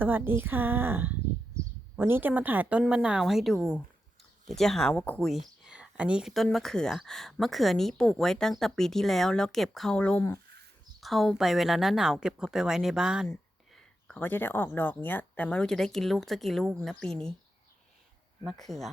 สวัสดีค่ะ วันนี้จะมาถ่ายต้นมะนาวให้ดู เดี๋ยวจะหาว่าคุย อันนี้คือต้นมะเขือ มะเขือนี้ปลูกไว้ตั้งแต่ปีที่แล้ว แล้วเก็บเข้าร่ม เข้าไปเวลาหน้าหนาวเก็บเขาไปไว้ในบ้าน เขาก็จะได้ออกดอกเงี้ย แต่ไม่รู้จะได้กินลูกสักกี่ลูกนะปีนี้ มะเขือ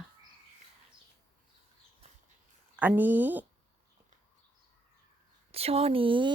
อันนี้ ช่อนี้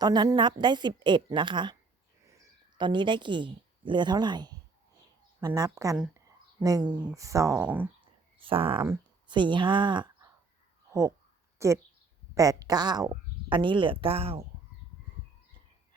ตอนนั้นนับได้สิบเอ็ดนะคะ ตอนนี้ได้กี่เหลือเท่าไหร่ มานับกันหนึ่งสองสามสี่ห้าหกเจ็ดแปดเก้าอันนี้เหลือเก้า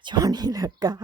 ช่อนี้เหลือเก้า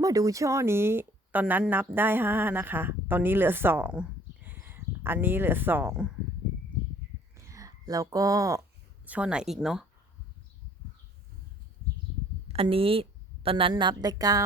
มาดูช่อนี้ตอนนั้นนับได้ห้านะคะ ตอนนี้เหลือสองอันนี้เหลือสองแล้วก็ช่อไหนอีกเนาะอันนี้ ตอนนั้นนับได้เก้า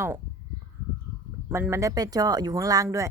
มันมันได้เป็นช่ออยู่ข้างล่างด้วย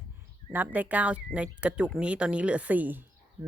นับได้เก้าในกระจุกนี้ตอนนี้เหลือสี่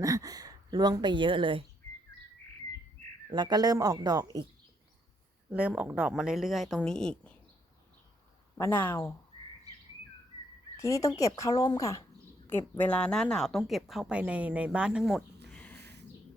นะล่วงไปเยอะเลย แล้วก็เริ่มออกดอกอีก เริ่มออกดอกมาเรื่อยๆ ตรงนี้อีก มะนาว ทีนี้ต้องเก็บเข้าร่มค่ะ เก็บเวลาหน้าหนาวต้องเก็บเข้าไปในในบ้านทั้งหมด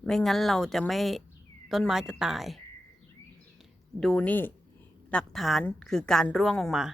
ไม่งั้นเราจะไม่ต้นไม้จะตาย ดูนี่ หลักฐานคือการร่วงลงมา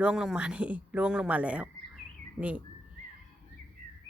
ร่วงลงมานี่ร่วงลงมาแล้ว นี่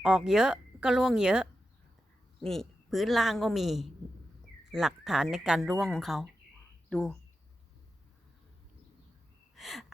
ออกเยอะก็ร่วงเยอะ นี่พื้นล่างก็มี หลักฐานในการร่วงของเขา ดู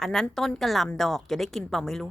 อันนั้นต้นกระลำดอกจะได้กินเปล่าไม่รู้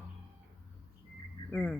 อืม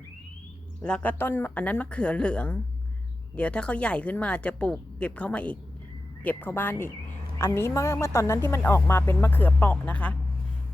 แล้วก็ต้นอันนั้นมะเขือเหลือง เดี๋ยวถ้าเขาใหญ่ขึ้นมาจะปลูก เก็บเข้ามาอีก เก็บเข้าบ้านอีก อันนี้เมื่อเมื่อตอนนั้นที่มันออกมาเป็นมะเขือเปราะนะคะ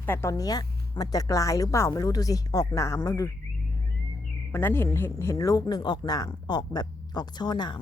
แต่ตอนเนี้ยมันจะกลายหรือเปล่าไม่รู้ดูสิ ออกหนามแล้วดู วันนั้นเห็นเห็นเห็นลูกหนึ่งออกหนามออกแบบออกช่อหนาม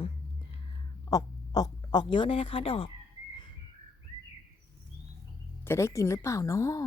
ออกออกออกเยอะเลยนะคะ ดอก จะได้กินหรือเปล่าเนาะ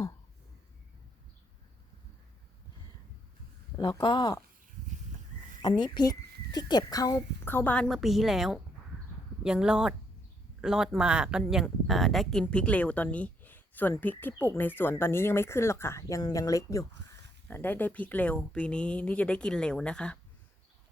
แล้วก็ อันนี้พริกที่เก็บเข้าเข้าบ้านเมื่อปีที่แล้ว ยังรอด รอดมาก็ยังได้กินพริกเร็วตอนนี้ ส่วนพริกที่ปลูกในสวนตอนนี้ยังไม่ขึ้นหรอกค่ะ ยังยังเล็กอยู่ ได้ได้พริกเร็ว ปีนี้นี่จะได้กินเร็วนะคะ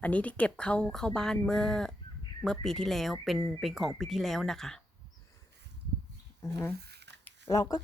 อันนี้ที่เก็บเข้าเข้าบ้านเมื่อเมื่อปีที่แล้วเป็นเป็นของปีที่แล้วนะคะเราก็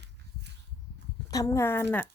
ทำงานน่ะ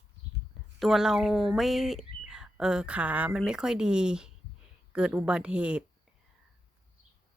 ตัวเราไม่ เออขามันไม่ค่อยดี เกิดอุบัติเหตุ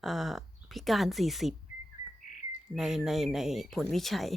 เออพิการสี่สิบ ในในในผลวิจัย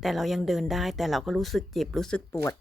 แต่เรายังเดินได้แต่เราก็รู้สึกเจ็บรู้สึกปวด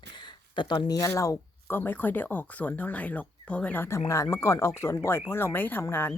แต่ตอนนี้เราก็ไม่ค่อยได้ออกสวนเท่าไหร่หรอก เพราะเวลาทำงานเมื่อก่อนออกสวนบ่อย เพราะเราไม่ได้ทำงาน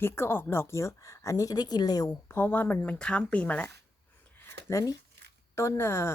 พริกก็ออกดอกเยอะ อันนี้จะได้กินเร็ว เพราะว่ามันมันข้ามปีมาแล้ว แล้วนี่ต้นเอ่อ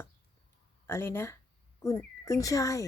อะไรนะกุนกุ้งช่าย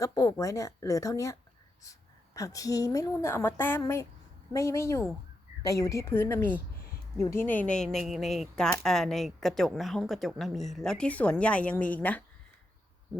ก็ปลูกไว้เนี่ยเหลือเท่าเนี้ยผักชีไม่รู้เนี่ยเอามาแต้มไม่ไม่ไม่อยู่ แต่อยู่ที่พื้นนะมี อยู่ที่ในในในในการเอ่อในกระจกนะห้องกระจกนะมี แล้วที่สวนใหญ่ยังมีอีกนะ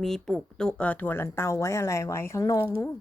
มีปลูกตุเอ่อถั่วลันเตาไว้อะไรไว้ข้างนอกนู้น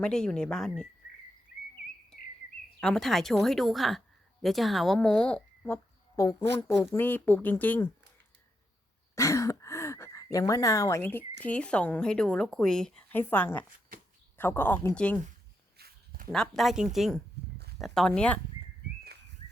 ไม่ได้อยู่ในบ้านนี่เอามาถ่ายโชว์ให้ดูค่ะ เดี๋ยวจะหาว่าโม้ว่าปลูกนู่นปลูกนี่ปลูกจริง ๆ อย่างมะนาวอะอย่างที่ที่ส่งให้ดูแล้วคุยให้ฟังอะเขาก็ออกจริง ๆ นับได้จริง ๆ แต่ตอนเนี้ย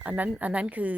อันนั้นอันนั้นคือ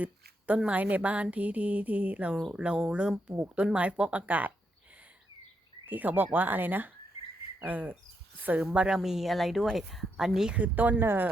ต้นไม้ในบ้านที่ที่ที่เราเราเริ่มปลูกต้นไม้ฟอกอากาศ ที่เขาบอกว่าอะไรนะ เออเสริมบารมีอะไรด้วย อันนี้คือต้นเออ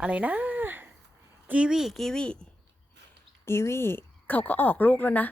อะไรนะ กีวีกีวีกีวีเขาก็ออกลูกแล้วนะ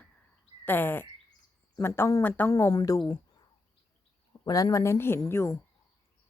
แต่มันต้องมันต้องงมดู วันนั้นวันนั้นเห็นอยู่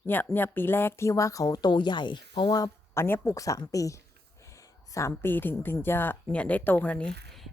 เนี่ยเนี่ยปีแรกที่ว่าเขาโตใหญ่ เพราะว่าอันนี้ปลูกสามปี สามปีถึงถึงจะเนี่ยได้โตขนาดนี้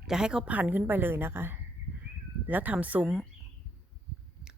จะให้เขาพันขึ้นไปเลยนะคะ แล้วทำซุ้ม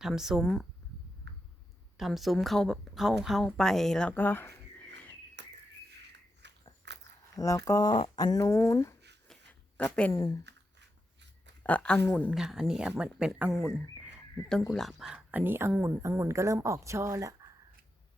ทำซุ้มทำซุ้มเข้าเข้าเข้าไปแล้วก็ แล้วก็อันนู้นก็เป็นเอ่อองุ่นค่ะ อันนี้มันเป็นองุ่นต้นกุหลาบอันนี้องุ่นองุ่นก็เริ่มออกช่อล้ว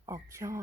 ออกช่อ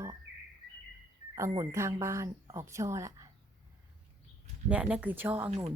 องุ่นข้างบ้านออกช่อล้ว เนี่ยนี่คือช่อองุ่น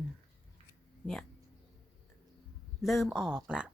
เนี่ย เริ่มออกละ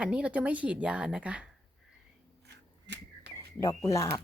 อันนี้เราจะไม่ฉีดยานะคะ ดอกกุหลาบ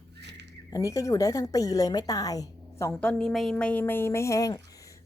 อันนี้ก็อยู่ได้ทั้งปีเลยไม่ตาย สองต้นนี้ไม่ไม่ไม่ไม่แห้ง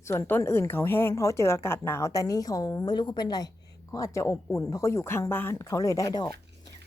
ส่วนต้นอื่นเขาแห้ง เพราะเจออากาศหนาว แต่นี่เขาไม่รู้เขาเป็นไร เขาอาจจะอบอุ่น เพราะเขาอยู่ข้างบ้าน เขาเลยได้ดอก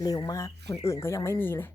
เร็วมาก คนอื่นเขายังไม่มีเลย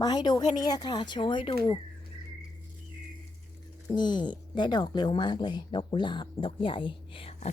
มาให้ดูแค่นี้นะคะโชว์ให้ดู นี่ได้ดอกเร็วมากเลย ดอกกุหลาบ ดอกใหญ่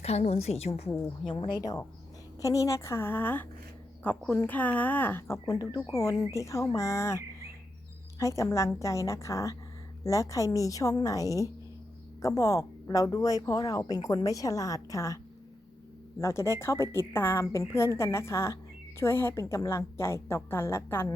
ข้างนู้นสีชมพูยังไม่ได้ดอก แค่นี้นะคะ ขอบคุณค่ะ ขอบคุณทุกๆคนที่เข้ามา ให้กำลังใจนะคะ และใครมีช่องไหน ก็บอกเราด้วย เพราะเราเป็นคนไม่ฉลาดค่ะ เราจะได้เข้าไปติดตามเป็นเพื่อนกันนะคะ ช่วยให้เป็นกำลังใจต่อกันและกัน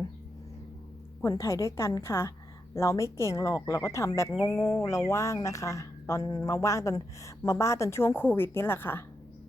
คนไทยด้วยกันค่ะ เราไม่เก่งหรอกเราก็ทำแบบโง่ๆเราว่างนะคะ ตอนมาว่างตอนมาบ้าตอนช่วงโควิดนี่แหละค่ะ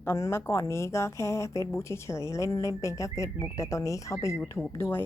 ตอนเมื่อก่อนนี้ก็แค่ Facebook เฉยๆเล่นเล่นเป็นแค่ Facebook แต่ตอนนี้เข้าไป YouTube ด้วย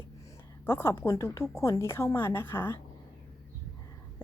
ก็ขอบคุณทุกๆ คนที่เข้ามานะคะ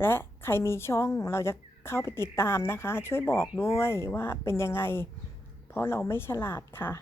และใครมีช่องเราจะเข้าไปติดตามนะคะ ช่วยบอกด้วยว่าเป็นยังไง เพราะเราไม่ฉลาดค่ะ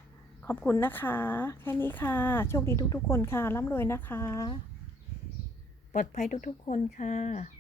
ขอบคุณนะคะ แค่นี้ค่ะ โชคดีทุกๆ คนค่ะร่ำรวยนะคะ ปลอดภัยทุกๆคนค่ะ